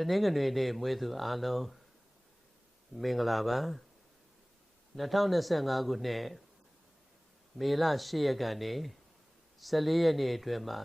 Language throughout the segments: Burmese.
တနင်္ဂနွေနေ့မွေးသူအားလုံးမင်္ဂလာပါ2025ခုနှစ်မေလ10ရက်ကနေ14ရက်နေ့အတွင်းမှာ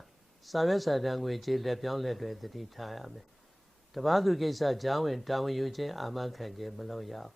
စာရွက်စာတမ်းငွေကြေးလက်ပြောင်းလက်တွေတတိထားရမယ်တပားသူကိစ္စကြောင်းဝင်တာဝန်ယူခြင်းအာမခံခြင်းမလုပ်ရအောင်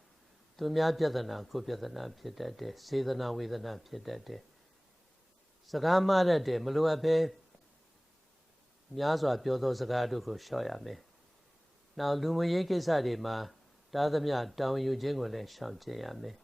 သူများပြဿနာကိုပြဿနာဖြစ်တတ်တယ်စေတနာဝေဒနာဖြစ်တတ်တယ်စကားမှားတတ်တယ်မလိုအပ်ဘဲများစွာပြောသောစကားတို့ကိုရှော့ရမယ်။ နောက်လူမှုရေးကိစ္စတွေမှာတားသမျှတောင်းယူခြင်းကိုလည်းရှောင်ကျဉ်ရမယ်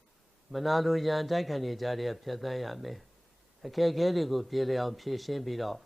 ။မနာလိုရန်တိုက်ခံနေကြတဲ့ဖြတ်သန်းရမယ်။အခက်အခဲတွေကိုပြေလည်အောင်ဖြေရှင်းပြီးတော့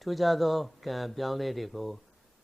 ထူးခြားသောကံပြောင်းလဲတွေကို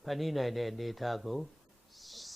ဖန်တီးနိုင်တဲ့အနေအထားကို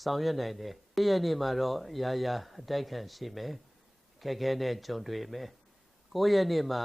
ဆောင်ရွက်နိုင်တယ်။ဒီရက်နေ့မှာတော့ရာရာအတိုက်ခံရှိမယ်။ခက်ခဲနဲ့ကြုံတွေ့မယ်။ကိုယ့်ရက်နေ့မှာ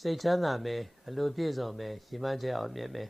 စိတ်ချမ်းသာမယ်အလိုပြည့်စုံမယ်ရည်မှန်းချက်အောင်မြင်မယ်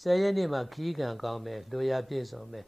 ဆယ်ရက်နေ့မှာခီးကံကောင်းမယ်လိုရာပြည့်စုံမယ်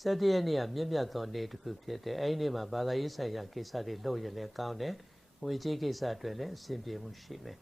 ၁၇ရက်နေ့ကမြင့်မြတ်သောနေ့တစ်ခုဖြစ်တယ်အဲဒီနေ့မှာဘာသာရေးဆိုင်ရာကိစ္စတွေလုပ်ရင်လည်းကောင်းတယ်ငွေကြေးကိစ္စတွေလည်းအဆင်ပြေမှုရှိမယ်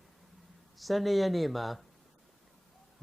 ၁၂ရက်နေ့မှာ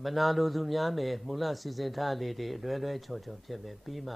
မနာလိုသူများမယ်မူလစီစဉ်ထားလေးတွေအလွဲလွဲချော်ချော်ဖြစ်မယ်ပြီးမှ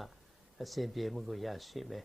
အဆင်ပြေမှုကိုရရှိမယ်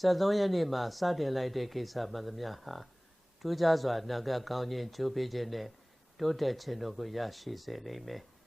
73ရက်နေ့မှာစတင်လိုက်တဲ့ကိစ္စမှန်သမျှဟာထူးခြားစွာနာဂတ်ကောင်းခြင်းကြိုးပေးခြင်းနဲ့တိုးတက်ခြင်းတို့ကိုရရှိစေလိမ့်မယ်။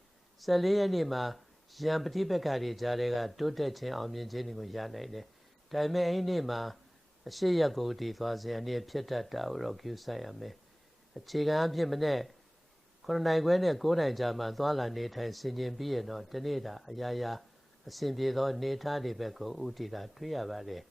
14ရက်နေ့မှာရံပฏิပက္ခတွေကြားတွေကတိုးတက်ခြင်းအောင်မြင်ခြင်းတွေကိုရနိုင်တယ်။ဒါပေမဲ့အဲ့ဒီနေ့မှာအရှိရကိုတည်သွားစေအနေဖြစ်တတ်တာကိုတော့ကျူးဆိုင်ရမယ်။အခြေခံအဖြစ်မနဲ့9နိုင်ခွဲနဲ့9နိုင်ကြာမှသွားလာနေထိုင်ဆင်ခြင်ပြီးရင်တော့ဒီနေ့တာအရာရာအစဉ်ပြေသောနေထားတွေဘက်ကိုဥတည်တာတွေ့ရပါတယ်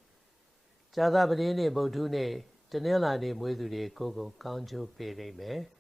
။ဇာသပတိနေ့ဗုဒ္ဓနေ့တနင်္လာနေ့မွေးသူတွေကိုကိုကောင်းကျိုးပေးနိုင်မယ်။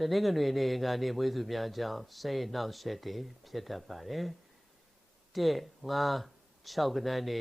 တနင်္ဂနွေနေ့ကနေမွေးသူများကြောင့်စိတ်နှောက်ယှက်တွေဖြစ်တတ်ပါတယ်။1 5 6ကနန်းနေ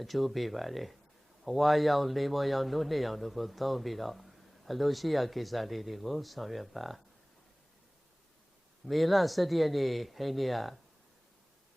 အကျိုးပေးပါတယ်။အဝါရောင်လိမ္မော်ရောင်နှုတ်နှစ်ရောင်တို့ကိုသုံးပြီးတော့အလိုရှိရာကိစ္စလေးတွေကိုဆောင်ရွက်ပါ။မေလ17ရက်နေ့ဟိနေက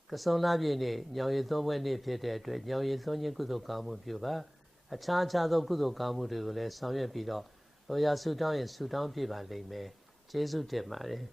ကစုံလာပြည့်နေ့ညောင်ရည်သုံးပွဲနေ့ဖြစ်တဲ့အတွက်ညောင်ရည်သုံးခြင်းကုသိုလ်ကောင်းမှုပြုပါ။အခြားအခြားသောကုသိုလ်ကောင်းမှုတွေကိုလည်းဆောင်ရွက်ပြီးတော့လောရာဆူတောင်းရင်ဆူတောင်းပြပါလိမ့်မယ် ကျေးဇူးတင်ပါတယ်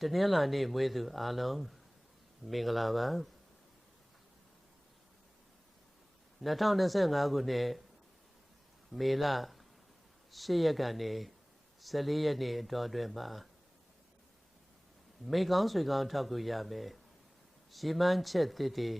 တနင်္လာနေ့မွေးသူအားလုံးမင်္ဂလာပါ2025ခုနှစ်မေလ10ရက်ကနေ14ရက်နေ့အတော်အတွင်းမှာမိကောင်းဆွေကောင်းထောက်ကူရမယ်ရီမန်းချက်တစ်တွေ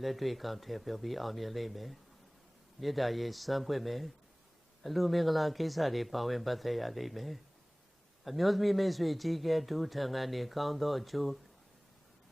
လက်တွေ့ကောင်းထည့်ပြောပြီးအောင်မြင်လိမ့်မယ်မေတ္တာရေးစမ်းပွင့်မယ်အလူမင်္ဂလာကိစ္စတွေပါဝင်ပတ်သက်ရလိမ့်မယ် အမျိုးသမီးမိတ်ဆွေကြီးကဲဒုထံကနေကောင်းသောအကျိုး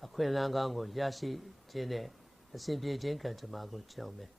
အခွင့်အလမ်းကောင်းကိုရရှိခြင်းနဲ့အစဉ်ပြေခြင်းကံကြမ္မာကိုကြောင်းမယ်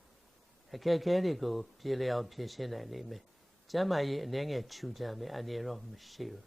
အခက်အခဲတွေကိုပြေလည်အောင်ဖြေရှင်းနိုင်လိမ့်မယ်ကျမ်းမာရေးအနှဲငယ်ခြူကြမယ်အနေရောမရှိဘူး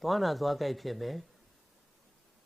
သွားနာသွားကြိုက်ဖြစ်မယ်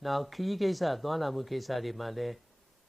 နောက်ခီးကိစ္စသွားလာမှုကိစ္စတွေမှာလည်း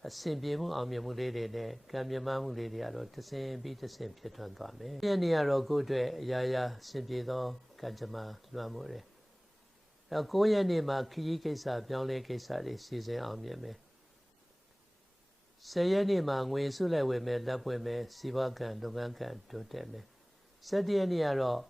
အစဉ်ပြေမှုအောင်မြင်မှုလေးတွေနဲ့ကံမြမမှုလေးတွေကတော့တဆင်ပြီးတဆင်ဖြစ်ထွန်းသွားမယ်။ဒီနေ့ကတော့ကိုယ့်အတွက်အရာရာအစဉ်ပြေသော ကံကြမ္မာလွှမ်းမိုးတယ်။အဲ9ရက်နေ့မှာခရီးကိစ္စပြောင်းလဲကိစ္စတွေစီစဉ်အောင်မြင်မယ်။10ရက်နေ့မှာငွေစုလိုက်ဝယ်မယ်လက်ပွင့်မယ်စီးပွားကံလုပ်ငန်းကံတိုးတက်မယ်။17ရက်နေ့ကတော့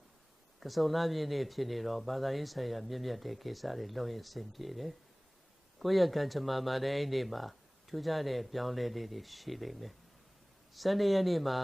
ကစုံလာပြည့်နေ့ဖြစ်နေတော့ဘာသာရေးဆိုင်ရာမြင့်မြတ်တဲ့ကိစ္စတွေလုပ်ရင်အဆင်ပြေတယ်။ကိုယ့်ရဲ့ကံကြမ္မာမှာလည်းအဲ့ဒီနေ့မှာထူးခြားတဲ့ပြောင်းလဲလေးတွေရှိလိမ့်မယ်။၁၂ရက်နေ့မှာ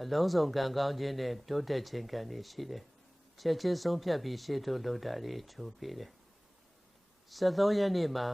အလုံးစုံကံကောင်းခြင်းနဲ့တိုးတက်ခြင်းကံတွေရှိတယ်။ ချက်ချင်းဆုံးဖြတ်ပြီးရှေ့တိုးလုပ်တာတွေချိုးပေးတယ်။73ရက်နေ့မှာ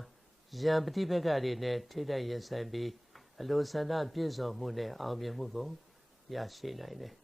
ယံပฏิပက္ခတွေနဲ့ထိတိုက်ရင်ဆိုင်ပြီးအလိုဆန္ဒပြည့်စုံမှုနဲ့အောင်မြင်မှုကိုရရှိနိုင်တယ်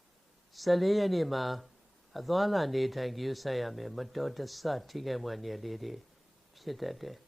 ။14ရက်နေ့မှာအသွားလာနေထိုင်ကြိုးဆိုင်ရမယ်မတော်တဆထိခိုက်မှုအနေလေးတွေဖြစ်တတ်တယ်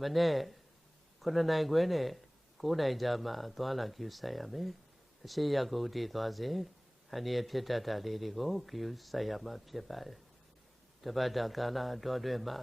မနေ့9နိုင်ခွဲနဲ့9နိုင်ကြာမှသွားလာကျူဆိုင်ရမယ်အရှိရကုတ်တည်သွားစဉ် အနည်းဖြစ်တတ်တာလေးတွေကိုကျူဆိုင်ရမှာဖြစ်ပါတယ်တပတ်တာကာလအတော်တွင်မှာ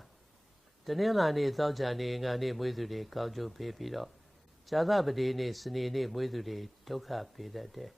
တနင်္လာနေ့သောကြာနေ့ငါနေ့မွေးသူတွေကောင်းကျိုးပေးပြီးတော့ဇာသပတိနေ့စနေနေ့မွေးသူတွေဒုက္ခပေးတတ်တယ်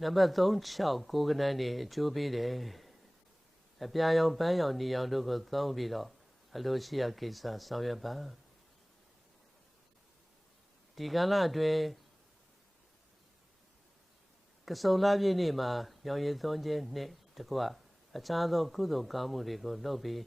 နံပါတ်3 6ကိုကနန်းနေအကျိုးပေးတယ်အပြာရောင်ပန်းရောင်နီရောင်တို့ကိုသုံးပြီးတော့အလိုရှိရာကိစ္စဆောင်ရွက်ပါဒီကာလအတွင်း ကစုံလာပြည့်နေ့မှာညောင်ရည်သွန်းခြင်းနှင့်တကွအခြားသောကုသိုလ်ကောင်းမှုတွေကိုလုပ်ပြီး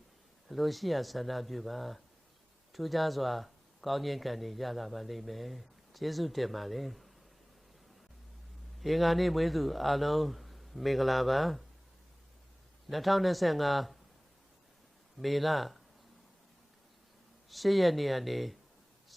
အလိုရှိရာဆန္ဒပြုပါထူးခြားစွာ ကောင်းခြင်းကံတွေရလာပါလိမ့်မယ်ကျေးဇူးတင်ပါတယ်အင်္ဂါနေ့မွေးသူအားလုံးမင်္ဂလာပါ2025မေလ10ရက်နေ့ကနေ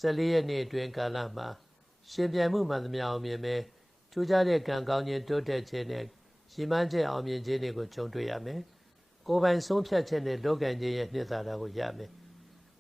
14ရက်နေ့အတွင်းကာလမှာရှင်ပြိုင်မှုမှန်သမျှအောင်မြင်မယ် ထူးခြားတဲ့ကံကောင်းခြင်းတိုးတက်ခြင်းနဲ့ရည်မှန်းချက်အောင်မြင်ခြင်းတွေကိုကြုံတွေ့ရမယ်ကိုယ်ပိုင်ဆုံးဖြတ်ချက်နဲ့လောကံခြင်းရဲ့နှစ်သာရကိုရမယ်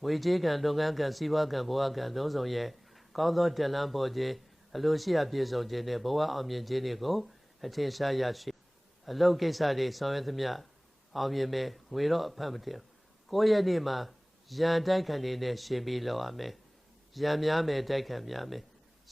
ငွေကြေးကံလုပ်ငန်းကံစီးပွားကံဘဝကံလုံးစုံရဲ့ကောင်းသောတလန်းပေါ်ခြင်းအလိုရှိအပြည့်စုံခြင်းနဲ့ဘဝအောင်မြင်ခြင်းတွေကိုအထင်ရှားရရှိအလုတ်ကိစ္စတွေဆောင်ရွက်သမျှအောင်မြင်မယ်ငွေတော့အဖတ်မတင်ကိုယ့်ရဲ့နေ့မှာရန်တိုက်ခံနေနဲ့ရှင်ပြီးလောက်ရမယ်ရံများမယ်တိုက်ခံများမယ်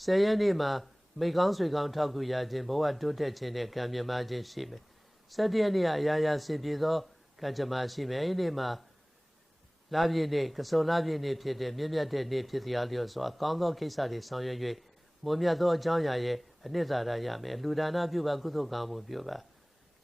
ဆယ်ရက်နေ့မှာ မိကောင်းဆွေကောင်းထောက်ကူရခြင်းဘဝတိုးတက်ခြင်းနဲ့ကံမြမခြင်းရှိမယ်ဆယ်တရက်နေ့အရာရာစင်ပြေသောကံကြမ္မာရှိမယ်အဲ့ဒီနေ့မှာလာပြည့်နေ့ကစုံလာပြည့်နေ့ဖြစ်တဲ့မြင့်မြတ်တဲ့နေ့ဖြစ်တရားလျော်စွာကောင်းသောကိစ္စတွေဆောင်ရွက်၍မွန်မြတ်သောအကြောင်းအရာရဲ့အနှစ်သာရရမယ်လူဒါနပြုပါကုသိုလ်ကောင်းမှုပြုပါ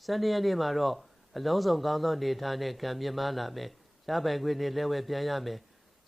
ဆယ်ရက်နေ့မှာတော့အလုံးစုံကောင်းသောနေထားနဲ့ကံမြမလာမယ်ရပိုင်ခွေနဲ့လဲဝဲပြန်ရမယ်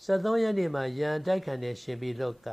73ရက်နေ့မှာရန်တိုက်ခံတဲ့ရှင်ပြီးလောက်က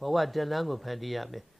ဘဝတလန်းကိုဖန်တီးရမယ်အဲ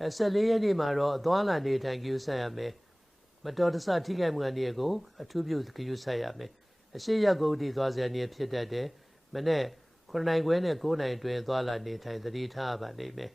14ရက်နေ့မှာတော့အသွားလာနေထိုင်ကြည့်ဆက်ရမယ်မတော်တဆထိခိုက်မှုအနေကိုအထူးပြုကြည့်ဆက်ရမယ်အရှိရဂုတ်တီသွားစရာနေဖြစ်တတ်တယ်မနေ့9နိုင်ခွဲနဲ့9နိုင်တွင်သွားလာနေထိုင်သတိထားပါလိမ့်မယ်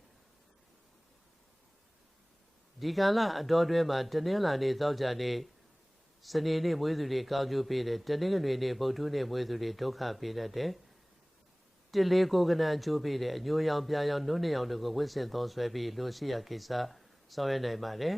ဒီကာလအတော်တွဲမှာတနင်္လာနေ့သောကြာနေ့စနေနေ့မွေးသူတွေကောင်းကျိုးပေးတယ်တနင်္ဂနွေနေ့ဗုဒ္ဓနေ့မွေးသူတွေဒုက္ခပေးတတ်တယ် တစ်လေးကိုကနန်ကျိုးပေးတဲ့အညိုရောင်ပြာရောင်နှုတ်နှစ်ရောင်တို့ကိုဝစ်စင်သုံးဆွဲပြီးလိုရှိရာကိစ္စဆောင်ရွက်နိုင်ပါတယ်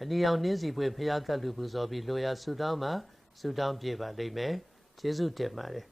အနီရောင်နှင်းစီပွေဖျားကတ်လူပူဇော်ပြီးလိုရာဆူတောင်းမှာဆူတောင်းပြေပါလိမ့်မယ်ကျေးဇူးတင်ပါတယ်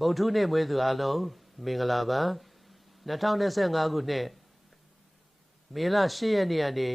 ဗုဒ္ဓနေ့မွေးသူအလုံးမင်္ဂလာပါ2025ခုနှစ်မေလ10ရက်နေ့ကနေ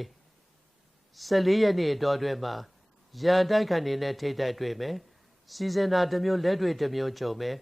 14ရက်နေ့တော်တွင်မှာရန်တိုက်ခဏနေနဲ့ထိတ်တိုက်တွေ့မယ်စီဇန်နာတစ်မျိုးလက်တွေတစ်မျိုးကြုံမယ်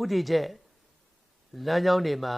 ဥတီချက်လမ်းကြောင်းတွေမှာ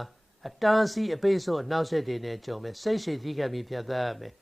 အတားစီအပိတ်ဆို့နောက်ဆက်တွေနဲ့ကြုံမယ်စိတ်ရှိသီးခံပြီးဖြတ်သန်းရမယ်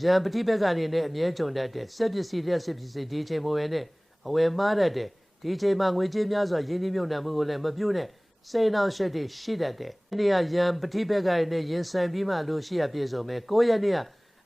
ရန်ပฏิဘက်ကနေနဲ့အမြဲကြုံတတ်တယ်စက်ပစ္စည်းလက်စက်ပစ္စည်းဒီချိန်မဝယ်နဲ့အဝယ်မှားတတ်တယ်ဒီချိန်မှာငွေကြေးများစွာရင်းနှီးမြှုပ်နှံမှုကိုလည်းမပြုတ်နဲ့စိတ်နှောင့်ယှက်တွေရှိတတ်တယ်။ဒီနေရာရန်ပฏิဘက်ကနေရင်ဆိုင်ပြီးမှလို့ရှိရပြည့်စုံမယ်။ကိုယ့်ရဲ့နေ့က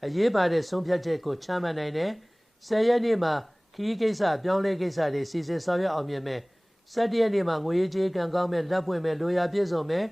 အရေးပါတဲ့ဆုံးဖြတ်ချက်ကိုချမှတ်နိုင်တယ်။ဆယ်ရက်နေ့မှာခီးကိစ္စပြောင်းလဲကိစ္စတွေစီစဉ်ဆောင်ရွက်အောင်မြင်မယ်။ ၁၇ရက်နေ့မှာငွေရေးကြေးကံကောင်းမဲ့လက်ပွင့်မဲ့လိုရာပြည့်စုံမဲ့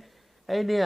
အဲ့ဒီက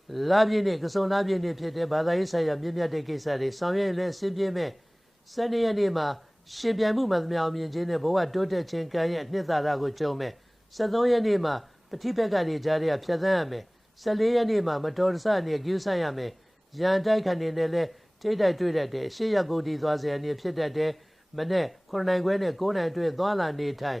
လာပြည့်နေ့ကစုံလာပြည့်နေ့ဖြစ်တဲ့ဘာသာရေးဆိုင်ရာမြင့်မြတ်တဲ့ကိစ္စတွေဆောင်ရွက်လဲအစင်းပြင်းမဲ့၁၂ရက်နေ့မှာရှင်ပြိုင်မှုမှသမျှအောင်မြင်ခြင်းနဲ့ဘဝတိုးတက်ခြင်းကံရဲ့အနှစ်သာရကိုကြုံမဲ့73ရက်နေ့မှာပဋိပက္ခတွေကြားထဲကဖြတ်သန်းရမယ်14ရက်နေ့မှာမတော်တဆနဲ့ကျူးဆန့်ရမယ်ရန်တိုက်ခံနေနဲ့လဲထိတိုက်တွေ့တတ်တယ်ရှေ့ရက်ကိုဒီသွားစရာနေဖြစ်တတ်တယ်မနေ့9နိုင်ခွဲနဲ့9နိုင်အတွင်းသွားလာနေထိုင်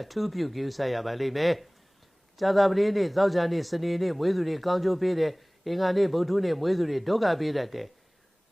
အထူးပြုကိစ္စရပါလိမ့်မယ်။ကြာသာပတိနေ့သောကြာနေ့စနေနေ့မွေးသူတွေကောင်းကျိုးပေးတယ်။အင်္ဂါနေ့ဗုဒ္ဓနေ့မွေးသူတွေဒုက္ခပေးတတ်တယ်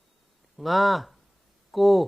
။ငါကို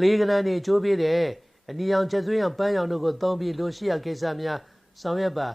လေးကနန်းနေကျိုးပေးတယ်။အနီရောင်ချက်သွေးရောင်ပန်းရောင်တို့ကိုသုံးပြီးလိုရှိရကိစ္စများဆောင်ရွက်ပါ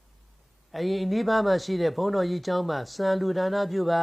။အရင်အနိဗ္ဗာန်မှာရှိတဲ့ဘုန်းတော်ကြီးကျောင်းမှာစံလူဒါနပြုပါ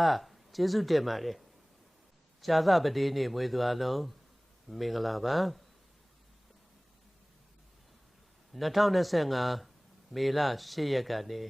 ကျေးဇူးတင်ပါတယ်။ကြာသပတိနေ့မွေးသူအလုံးမင်္ဂလာပါ။ 2025မေလ10ရက်ကနေ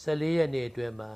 14ရက်နေ့အတွင်းမှာ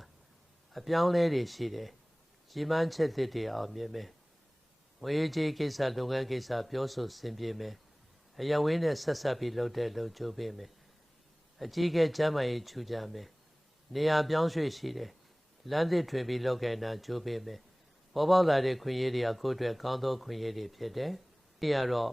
အပြောင်းလဲတွေရှိတယ်။ရီမန်းချက်သစ်တွေအောင်မြင်မယ်။ငွေကြေးကိစ္စလုပ်ငန်းကိစ္စပြောဆိုဆင်ပြေမယ်။အရဝင်းနဲ့ဆက်ဆက်ပြီးလုပ်တဲ့လုပ်ကြိုးပေးမယ်။အကြီးကဲကျမ်းမာရေးချူကြမယ်။နေရာပြောင်းရွှေ့ရှိတယ်။လမ်းသစ်ထွင်ပြီးလုပ်ကိုင်တာကြိုးပေးမယ်။ပေါ်ပေါက်လာတဲ့ခွင့်ရည်တွေကကိုယ့်အတွက်ကောင်းသောခွင့်ရည်တွေဖြစ်တယ်။ဒီကတော့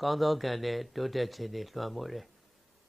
ကောင်းသောကံနဲ့တိုးတက်ခြင်းတွေလွှမ်းမိုးတယ်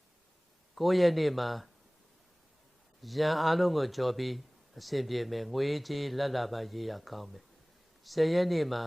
။ကိုယ့်ရဲ့နေ့မှာရန်အားလုံးကိုကြော်ပြီးအစဉ်ပြေမယ်ငွေကြေးလက်လာပါရေးရကောင်းမယ်။ဆယ်ရက်နေ့မှာ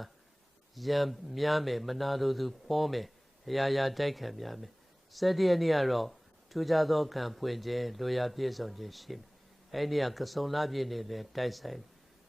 ရန်များမယ်မနာလိုသူပေါ်မယ်အရာရာတိုက်ခံများမယ်။ဆယ်တရက်နေ့ကတော့ထူးခြားသောကံပွင့်ခြင်းလိုရာပြည့်စုံခြင်းရှိမယ်။အဲ့ဒီကကစုံလာပြည့်နေလေတိုက်ဆိုင်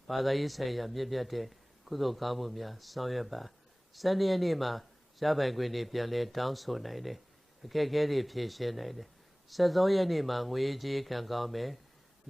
ဘာသာရေးဆိုင်ရာမြင့်မြတ်တဲ့ကုသိုလ်ကောင်းမှုများဆောင်ရွက်ပါ။ဆယ်ရက်နေ့မှာ ရပိုင်ခွင့်တွေပြန်လဲတောင်းဆိုနိုင်တယ်အခက်အခဲတွေဖြေရှင်းနိုင်တယ်73ရက်နေ့မှာငွေကြေးခံကောင်းမယ်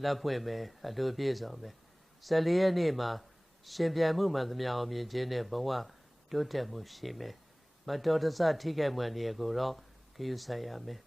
လက်ပွင့်မယ်အတူပြည့်စုံမယ်14ရက်နေ့မှာရှင်ပြိုင်မှုမှန်သမျှအောင်မြင်ခြင်းနဲ့ဘဝတိုးတက်မှုရှိမယ်မတော်တဆထိခိုက်မှန်နေကိုတော့ဂရုစိုက်ရမယ်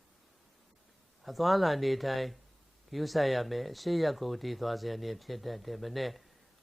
အသွားလာနေထိုင်ဂရုစိုက်ရမယ်အရှိရက်ကိုတည်သွားစေနေဖြစ်တတ်တယ်မနေ့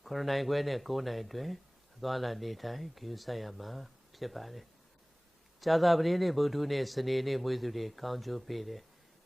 9နိုင်ခွဲနဲ့9နိုင်တွင်အသွားလာနေထိုင်ဂရုစိုက်ရမှာဖြစ်ပါတယ် ဇာတာပတိနေ့ဗုဒ္ဓနေ့စနေနေ့မွေးသူတွေကောင်းကျိုးပေးတယ်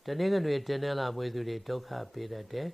တနင်္ဂနွေတင်းနှလာမွေးသူတွေဒုက္ခပေးတတ်တယ်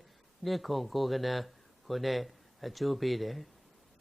နှစ်ခုကိုကနံကိုနဲ့အကျိုးပေးတယ်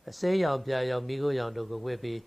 အစိမ်းရောင်ပြရောင်မိခိုးရောင်တို့ကိုဝတ်ပြီး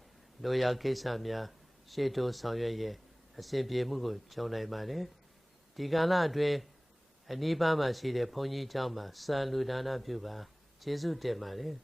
လိုရာကိစ္စများရှေ့တိုးဆောင်ရွက်ရဲ့အစဉ်ပြေမှုကိုကြုံနိုင်ပါတယ်ဒီကာလအတွင်းအနီးပါးမှာရှိတဲ့ဘုန်းကြီးကျောင်းမှာစံလူဒါနပြုပါကျေးဇူးတင်ပါတယ်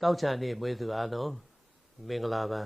တောက်ချာနေ့မွေးသူအားလုံးမင်္ဂလာပါ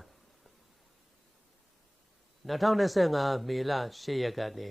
2025မေလ10ရက်ကနေ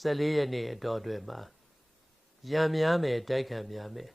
14ရက်နေ့အတော်တွင်မှာရံများမယ်တိုက်ခံများမယ်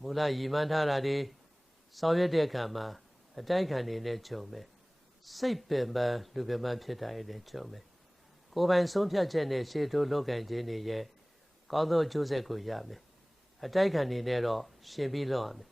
မူလရည်မှန်းထားတာတွေဆောင်ရွက်တဲ့အခါမှာအတိုက်ခံနေနဲ့ကြုံမယ်စိတ်ပင်ပန်းလူပင်ပန်းဖြစ်တာရတဲ့ကြုံမယ်ကိုယ်ပိုင်ဆုံးဖြတ်ချက်နဲ့ရှေ့တိုးလုပ်ကင်ခြင်းတွေရဲ့ကောင်းသောအကျိုးဆက်ကိုရမယ်အတိုက်ခံနေနဲ့တော့ရှင်ပြီးလုပ်ရမယ်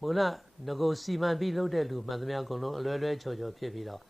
မူလငကိုစီမံပြီးလုပ်တဲ့လူမှန်သမျှအကုန်လုံးအလွယ်လွယ်ချော်ချော်ဖြစ်ပြီးတော့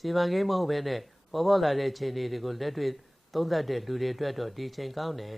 စီမံကိန်းမဟုတ်ဘဲနဲ့ပေါ်ပေါ်လာတဲ့ခြေနေတွေကိုလက်တွေ့သုံးသပ်တဲ့လူတွေအတွက်တော့ဒီချိန်ကောင်းတယ်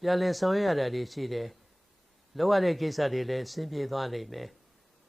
ပြန်လည်ဆောင်ရွက်ရတာတွေရှိတယ်လောက်ရတဲ့ကိစ္စတွေလည်းဆင်းပြေသွားနိုင်မယ်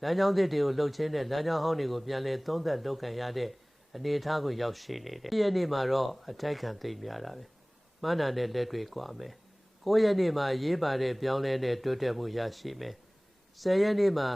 လမ်းကြောင်းသစ်တွေကိုလှုပ်ချင်းတဲ့လမ်းကြောင်းဟောင်းတွေကိုပြန်လည်သုံးသပ်လုပ်ကင်ရတဲ့အနေအထားကိုရောက်ရှိနေတယ်။ရက်နေ့မှာတော့အထိုက်ခံသိမ့်များတာပဲ။မှန်တာနဲ့လက်တွေ့ကွာမယ်။9ရက်နေ့မှာရေးပါတဲ့ပြောင်းလဲတဲ့တိုးတက်မှုရရှိမယ်။10ရက်နေ့မှာ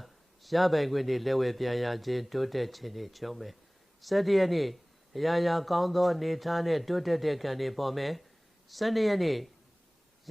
ရပိုင်ခွင့်တွေလက်ဝဲပြန်ရခြင်းတိုးတက်ခြင်းတွေကျုံမယ်။ 17ရက်နေ့အရာရာကောင်းသောအနေထားနဲ့တိုးတက်တဲ့ကံတွေပေါ်မယ်။12ရက်နေ့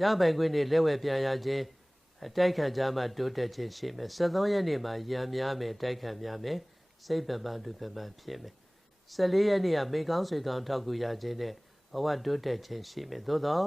ရပိုင်ခွင့်တွေလက်ဝဲပြန်ရခြင်းအတိုက်ခံကြမှာတိုးတက်ခြင်းရှိမယ်73ရက်နေ့မှာရံများမယ်တိုက်ခံများမယ်စိတ်ပန်ပန်ဒုပန်ပန်ဖြစ်မယ်14ရက်နေ့ကမိကောင်းဆွေကောင်းထောက်ကူရခြင်းနဲ့ဘဝတိုးတက်ခြင်းရှိမယ်သို့သော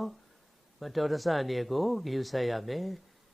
မတော်တဆအနေကိုဂရုစိုက်ရမယ်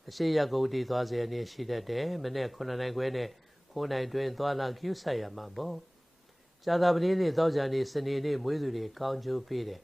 အရှိရကုတ်တီသွားစေအနေရှိတတ်တယ်မနေ့9နိုင်ခွဲနဲ့9နိုင်တွင်သွားလာဂရုစိုက်ရမှာပေါ့ ဇာတာပတိနေ့သောကြနေ့စနေနေ့မွေးသူတွေကောင်းကျိုးပေးတယ်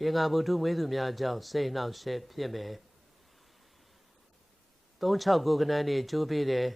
အင်္ဂါဗုဒ္ဓမွေးသူများအကြောင်းစိတ်နှောက်ရှက်ဖြစ်မယ်36ကိုကနန်းနေကျိုးပေးတယ်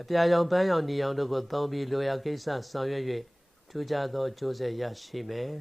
အပြာရောင်ပန်းရောင်နီရောင်တို့ကိုသုံးပြီးလိုရာကိစ္စဆောင်ရွက်၍ထူးခြားသောကျိုးဆက်ရရှိမယ်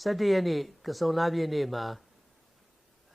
17ရက်နေ့ကစုံလာပြည့်နေ့မှာ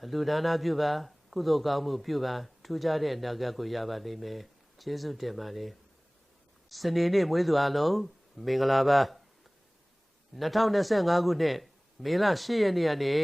အလူဒါနာပြုပါ ကုသိုလ်ကောင်းမှုပြုပါထူးခြားတဲ့အနာဂတ်ကိုရပါလိမ့်မယ်ကျေးဇူးတင်ပါတယ် စနေနေ့မွေးသူအလုံးမင်္ဂလာပါ2025ခုနှစ်မေလ10ရက်နေ့ကနေ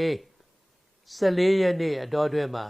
14ရက်နေ့အတော်အတွင်းမှာ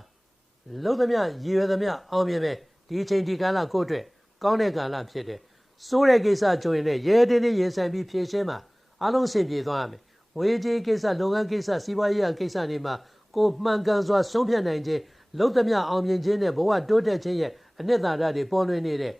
လုံးသမျှရည်ရွယ်သမျှအောင်မြင်မယ်ဒီအချိန်ဒီကာလကိုယ့်အတွက်ကောင်းတဲ့ကာလဖြစ်တယ်စိုးတဲ့ကိစ္စကြုံရင်လည်းရဲတင်းတင်းရင်ဆိုင်ပြီးဖြေရှင်းမှာအလုံးစင်ပြေသွားရမယ်ငွေကြေးကိစ္စလုပ်ငန်းကိစ္စစီးပွားရေးကိစ္စတွေမှာကိုမှန်ကန်စွာဆုံးဖြတ်နိုင်ခြင်းလုံးသမျှအောင်မြင်ခြင်းနဲ့ဘဝတိုးတက်ခြင်းရဲ့အနှစ်သာရတွေပေါ်လွင်နေတဲ့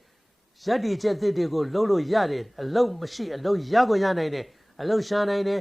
ရည်တည်ချက်သစ်တွေကိုလှုပ်လို့ရတယ်အလုံးမရှိအလုံးရကိုရနိုင်တယ်အလုံးရှာနိုင်တယ်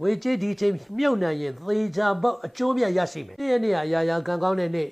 ငွေကြေးဒီချိန်မြုပ်နိုင်ရင်သေချာပေါက်အကျိုးမြတ်ရရှိမယ်ဒီနေ့အရာရာကံကောင်းတဲ့နေ့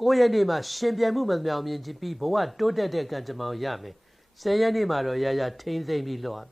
9ရက်နေ့မှာရှင်ပြန်မှုမမြောင်မြင်ကြည့်ပြီးဘဝတိုးတက်တဲ့ကံကြမ္မာရမယ်10ရက်နေ့မှာတော့ရရထိမ့်သိမ့်ပြီးလောက်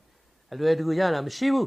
အလွယ်တကူရတာမရှိဘူး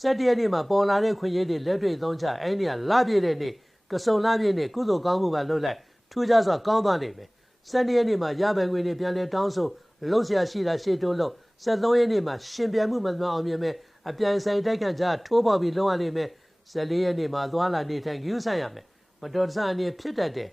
17ရက်နေ့မှာပေါ်လာတဲ့ခွင့်ရည်တွေလက်တွေ့သုံးချအဲ့ဒီကလပြည့်တဲ့နေ့ကစုံလပြည့်နေ့ကုသိုလ်ကောင်းမှုမှာလှုပ်လိုက်ထူးခြားစွာကောင်းသွားနိုင်မယ်12ရက်နေ့မှာရပိုင်ခွင့်တွေပြန်လဲတောင်းဆို လှုပ်ရှားရှိတာရှေ့တိုးလို့73ရက်နေ့မှာရှင်ပြန်မှုမမြောင်အောင်မြင်မယ်အပြိုင်ဆိုင်တိုက်ခန့်ကြထိုးပေါက်ပြီးလုံးဝလိမ့်မယ်14ရက်နေ့မှာသွားလာနေထိုင်ယူဆိုင်ရမယ်မတော်တဆအနေဖြစ်တတ်တယ်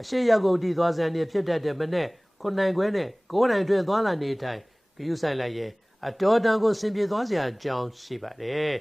အရှိရောက်ကုန်တီသွားစံနေဖြစ်တတ်တဲ့မနဲ့ခုနိုင်ခွဲနဲ့ကိုးနိုင်တွင်သွားလာနေထိုင်ဂယုဆိုင်လိုက်ရဲ့အတော်တန်ကိုဆင်ပြေသွားစရာအကြောင်းရှိပါတယ်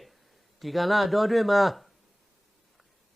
ဒီကလာအတော်တွင်မှာ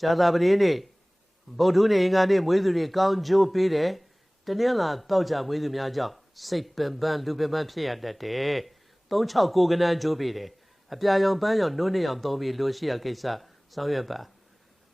ဇာတာပတိနေ့ဗုဒ္ဓနေ့အင်္ဂါနေ့မွေးသူတွေကောင်းကျိုးပေးတယ်တနင်္လာတောက်ကြမွေးသူများကြောင့် စိတ်ပင်ပန်းလူပင်ပန်းဖြစ်ရတတ်တယ်36ကိုကနန်းကျိုးပေးတယ်အပြာရောင်ပန်းရောင်နိုးနေအောင်သုံးပြီးလိုရှိရကိစ္စဆောင်ရွက်ပါ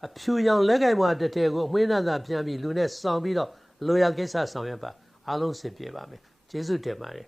အဖြူရောင်လက်ကင်မွားတစ်ထည်ကိုအမွှေးနှံသာပြန်ပြီးလူနဲ့ဆောင်ပြီးတော့လိုရာကိစ္စဆောင်ရွက်ပါအားလုံးစင်ပြေပါမယ်ကျေးဇူးတင်ပါတယ်